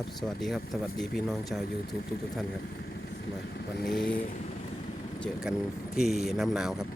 ครับสวัสดีครับสวัสดีพี่น้องชาว YouTube ทุกทุกท่านครับมาวันนี้เจอกันที่น้ำหนาวครับ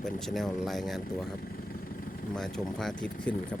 เป็นช anel รายงานตัวครับ มาชมพระอาทิตย์ขึ้นครับ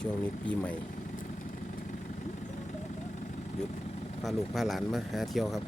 ช่วงนี้ปีใหม่ หยุดพาลูกพาหลานมาหาเที่ยวครับ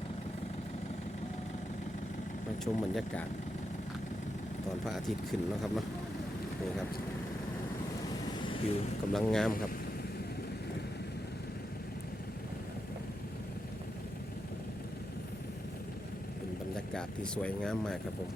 มาชมบรรยากาศ ตอนพระอาทิตย์ขึ้นนะครับเนาะ วิวกำลังงามครับเป็นบรรยากาศที่สวยงามมากครับผม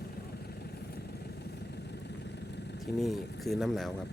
ที่นี่คือน้ำหนาวครับ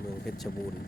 เมืองเพชรบูรณ์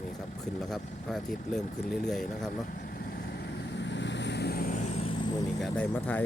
นี่ครับขึ้นแล้วครับพระอาทิตย์เริ่มขึ้นเรื่อยๆนะครับเนาะ ก็ได้มาไทย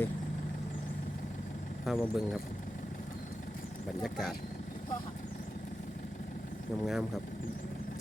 พามาเบิ่งครับ บรรยากาศงามๆครับ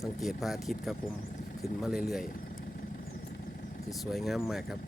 สังเกตพระอาทิตย์ครับผมขึ้นมาเรื่อยๆสวยงามมากครับ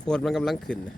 โคตรมันกำลังขึ้นนะ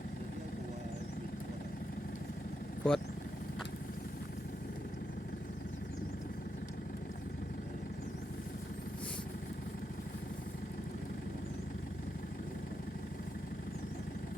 โคตร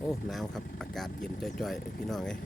โอ้หนาวครับ อากาศเย็นจ่อยๆ พี่น้องเอ้ย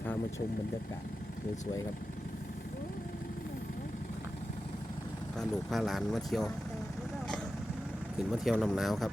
พามาชมบรรยากาศสวยๆครับพาลูกพาหลานมาเที่ยวขึ้นมาเที่ยวน้ำหนาวครับ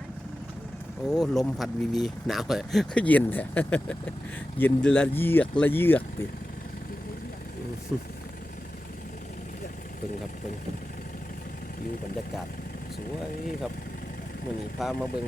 โอ้ลมพัดวีวีหนาวเลยก็เย็นแท้เย็นละเยือกละเยือกติ เบิ่งครับเบิ่งวิวบรรยากาศสวยครับมื่อนี้พามาเบิ่ง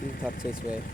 วิวทัศน์สวยๆ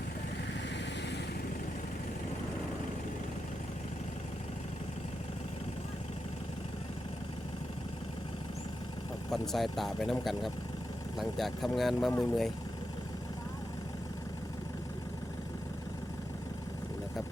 พักผ่อนสายตาไปน้ำกันครับ หลังจากทำงานมาเมื่อยๆนะครับ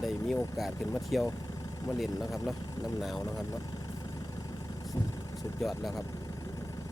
ได้มีโอกาสขึ้นมาเที่ยว มาเล่นนะครับเนาะน้ำหนาวนะครับเนาะสุดยอดแล้วครับ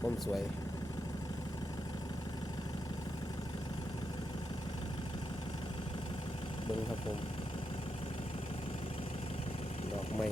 ผมสวยเบิ้งครับผม ดอกไม้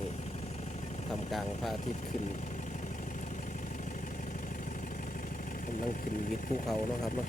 ทำกลางพระอาทิตย์ขึ้นกำลังขึ้นวิดภูเขาเนาะครับเนาะ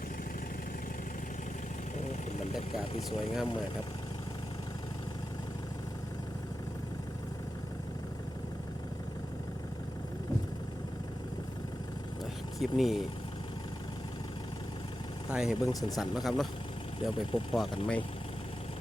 เป็นบรรยากาศที่สวยงามมากครับ คลิปนี้ถ่ายให้เบิ้งสันๆเนนะครับเนาะเดี๋ยวไปพบพ่อกันไหม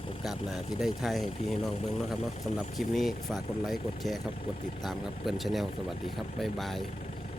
โอกาสหน้าที่ได้ถ่ายให้พี่ให้น้องเบิ้งนะครับเนาะสำหรับคลิปนี้ฝากกดไลค์กดแชร์ครับกดติดตามครับเปิ้ลชาแนลสวัสดีครับบ๊ายบาย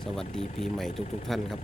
สวัสดีปีใหม่ทุกๆท่านครับ